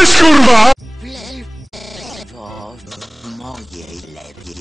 Weź kurwa! Lewo, w mojej lewej,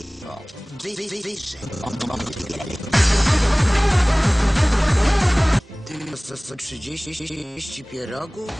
wyżej, o, mojej Ty, co, co, 30 pierogów?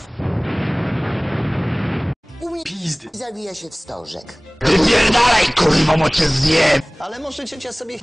U mnie Pizdy. zawija się w stożek. Wypierdalaj kurwa, bo cię zjem! Ale może ciocia sobie...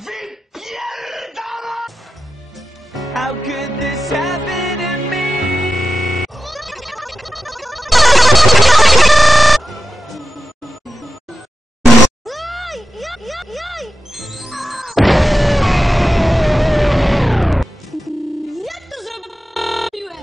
How could this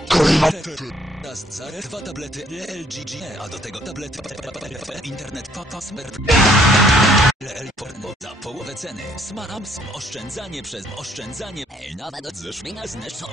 Kurwa! Teraz za dwa tablety LGG, a do tego tablety internet papa smert. Porno za połowę ceny. Smam, sm, oszczędzanie przez oszczędzanie. Nawet ze szmina zneszą.